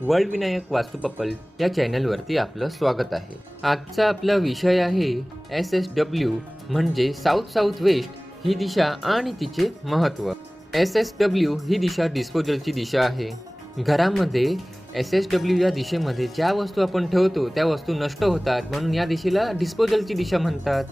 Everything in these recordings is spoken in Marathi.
वर्ल्ड विनायक वास्तुपपल या चॅनलवरती आपलं स्वागत आहे. आजचा आपला विषय आहे एस एस डब्ल्यू म्हणजे साऊथ साऊथ वेस्ट ही दिशा आणि तिचे महत्त्व. एस एस डब्ल्यू ही दिशा डिस्पोजलची दिशा आहे. घरामध्ये एस एस डब्ल्यू या दिशेमध्ये ज्या वस्तू आपण ठेवतो त्या वस्तू नष्ट होतात म्हणून या दिशेला डिस्पोजलची दिशा म्हणतात.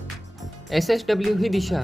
एस एस डब्ल्यू ही दिशा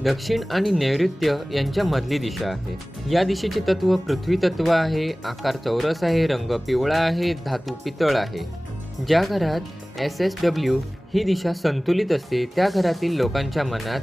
दक्षिण आणि नैऋत्य यांच्या मधली दिशा आहे. या दिशेचे तत्व पृथ्वी तत्व आहे आकार चौरस आहे रंग पिवळा आहे धातू पितळ आहे. ज्या घरात एस एस डब्ल्यू ही दिशा संतुलित असते त्या घरातील लोकांच्या मनात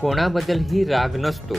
कोणाबद्दलही राग नसतो.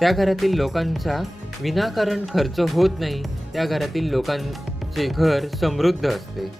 त्या घरातील लोकांचा विनाकारण खर्च होत नाही त्या घरातील लोकांचे घर समृद्ध असते.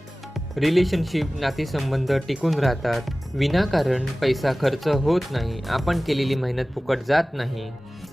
रिलेशनशिप नातेसंबंध टिकून राहतात. विनाकारण पैसा खर्च होत नाही आपण केलेली मेहनत फुकट जात नाही.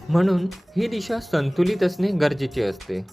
म्हणून ही दिशा संतुलित असणे गरजेचे असते.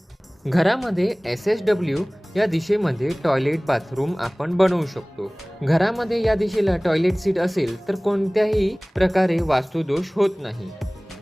घरामध्ये एस एस डब्ल्यू या दिशेमध्ये टॉयलेट बाथरूम आपण बनवू शकतो. घरामध्ये या दिशेला टॉयलेट सीट असेल तर कोणत्याही प्रकारे वास्तुदोष होत नाही.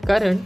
कारण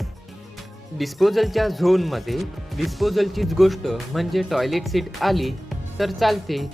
डिस्पोजलच्या झोनमध्ये डिस्पोजलचीच गोष्ट म्हणजे टॉयलेट सीट आली तर चालते.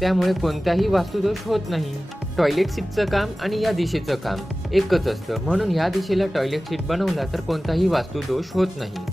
त्यामुळे कोणताही वास्तुदोष होत नाही. टॉयलेट सीटचं काम आणि या दिशेचं काम एकच असतं. म्हणून या दिशेला टॉयलेट सीट बनवला तर कोणताही वास्तुदोष होत नाही.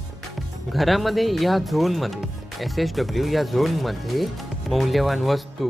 घरामध्ये या झोनमध्ये एस एस डब्ल्यू या झोनमध्ये मौल्यवान वस्तू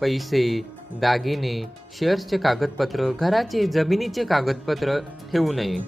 पैसे दागिने शेअर्सचे कागदपत्र घराचे जमिनीचे कागदपत्र ठेवू नये.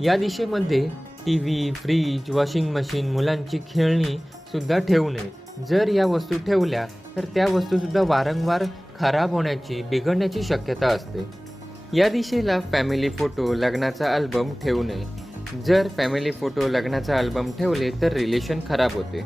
या दिशेमध्ये T V fridge washing machine मुलांची खेळणी सुद्धा ठेवू नये. जर या वस्तू ठेवल्या तर त्या वस्तूसुद्धा वारंवार खराब होण्याची बिघडण्याची शक्यता असते. या दिशेला फॅमिली फोटो लग्नाचा अल्बम ठेवू नये. जर फॅमिली फोटो लग्नाचा अल्बम ठेवले तर रिलेशन खराब होते.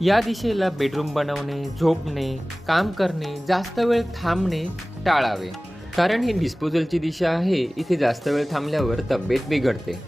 या दिशेला बेडरूम बनवणे झोपणे काम करणे जास्त वेळ थांबणे टाळावे. कारण ही डिस्पोजलची दिशा आहे इथे जास्त वेळ थांबल्यावर तब्येत बिघडते.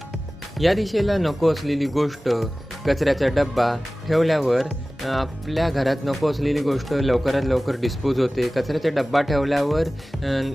या दिशेला नको असलेली गोष्ट कचऱ्याचा डब्बा ठेवल्यावर आपल्या घरात नको असलेली गोष्ट लवकरात लवकर डिस्पोज होते. कचऱ्याचा डब्बा ठेवल्यावर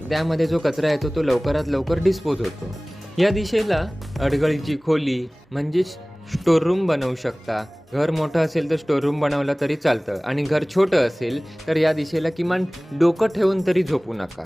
त्यामध्ये जो कचरा येतो तो लवकरात लवकर डिस्पोज होतो. या दिशेला अडगळीची खोली म्हणजेच स्टोररूम बनवू शकता. घर मोठं असेल तर स्टोररूम बनवलं तरी चालतं. आणि घर छोटं असेल तर या दिशेला किमान डोकं ठेवून तरी झोपू नका.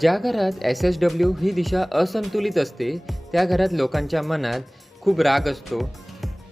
ज्या घरात एस एस डब्ल्यू ही दिशा असंतुलित असते त्या घरात लोकांच्या मनात खूप राग असतो.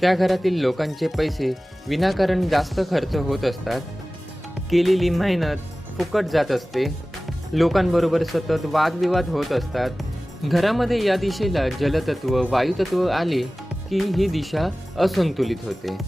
त्या घरातील लोकांचे पैसे विनाकारण जास्त खर्च होत असतात. केलेली मेहनत फुकट जात असते. लोकांबरोबर सतत वादविवाद होत असतात. घरामध्ये या दिशेला जलतत्व वायुतत्व आले की ही दिशा असंतुलित होते.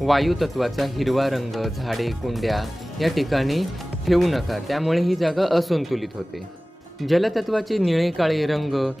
वायुतत्वाचा हिरवा रंग झाडे कुंड्या या ठिकाणी ठेवू नका त्यामुळे ही जागा असंतुलित होते. जलतत्वाचे निळे काळे रंग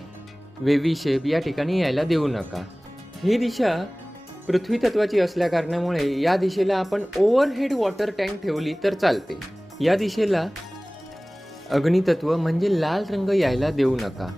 वेवी शेप या ठिकाणी यायला देऊ नका. ही दिशा पृथ्वी तत्वाची असल्या कारणामुळे या दिशेला आपण ओव्हरहेड वॉटर टँक ठेवली तर चालते. या दिशेला अग्नितत्व म्हणजे लाल रंग यायला देऊ नका.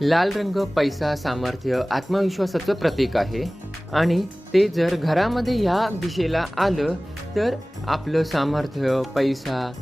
लाल रंग पैसा सामर्थ्य आत्मविश्वासाचं प्रतीक आहे. आणि ते जर घरामध्ये या दिशेला आलं तर आपलं सामर्थ्य पैसा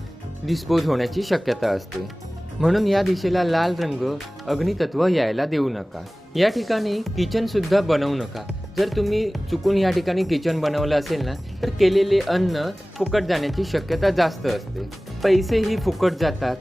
डिस्पोज होण्याची शक्यता असते. म्हणून या दिशेला लाल रंग अग्नितत्व यायला देऊ नका. या ठिकाणी किचनसुद्धा बनवू नका. जर तुम्ही चुकून या ठिकाणी किचन बनवलं असेल ना तर केलेले अन्न फुकट जाण्याची शक्यता जास्त असते. पैसेही फुकट जातात.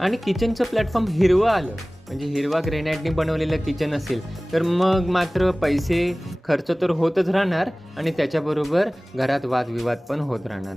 आणि किचनचं प्लॅटफॉर्म हिरवं आलं म्हणजे हिरवा ग्रेनाईटने बनवलेलं किचन असेल तर मग मात्र पैसे खर्च तर होतच राहणार आणि त्याच्याबरोबर घरात वादविवाद पण होत राहणार.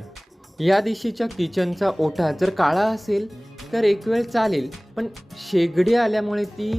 या दिशेच्या किचनचा ओठा जर काळा असेल तर एक वेळ चालेल पण शेगडी आल्यामुळे ती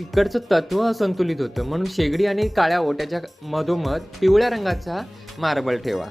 इकडचं तत्व असंतुलित होतं. म्हणून शेगडी आणि काळ्या ओट्याच्या मधोमध पिवळ्या रंगाचा मार्बल ठेवा.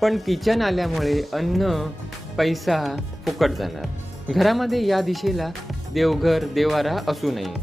पण किचन आल्यामुळे अन्न पैसा फुकट जाणार. घरामध्ये या दिशेला देवघर देवारा असू नये.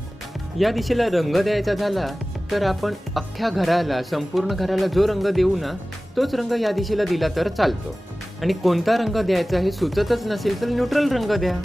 या दिशेला रंग द्यायचा झाला तर आपण अख्ख्या घराला संपूर्ण घराला जो रंग देऊ ना तोच रंग या दिशेला दिला तर चालतो. आणि कोणता रंग द्यायचा हे सुचतच नसेल तर न्यूट्रल रंग द्या.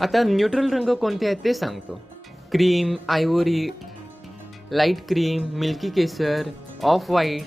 आता न्यूट्रल रंग कोणते आहेत ते सांगतो. Cream ivory light cream milky केसर ऑफ व्हाईट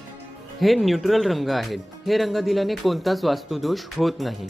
हे न्यूट्रल रंग आहेत. हे रंग दिल्याने कोणताच वास्तुदोष होत नाही.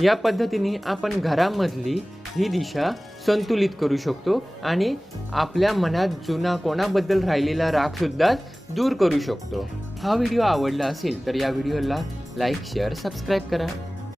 या पद्धतीने आपण घरामधली ही दिशा संतुलित करू शकतो आणि आपल्या मनात जुना कोणाबद्दल राहिलेला रागसुद्धा दूर करू शकतो. हा व्हिडिओ आवडला असेल तर या व्हिडिओला लाईक शेअर सबस्क्राईब करा.